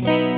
Mm-hmm.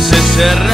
Sé cerrar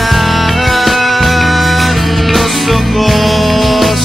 los ojos.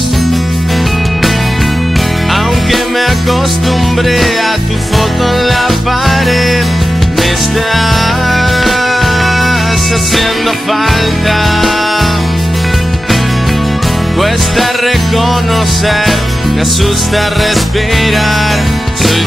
Aunque me acostumbré a tu foto en la pared, me estás haciendo falta. Cuesta reconocer, me asusta respirar, soy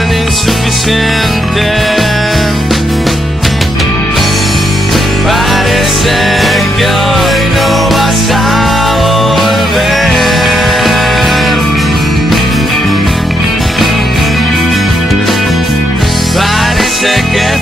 tan insuficiente.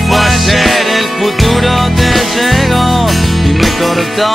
Fue ayer, el futuro te llegó y me cortó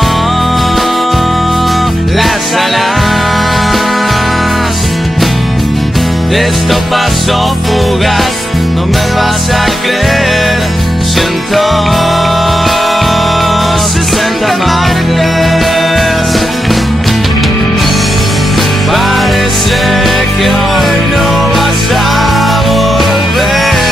las alas. Esto pasó fugaz, no me vas a creer. Siento 60 martes.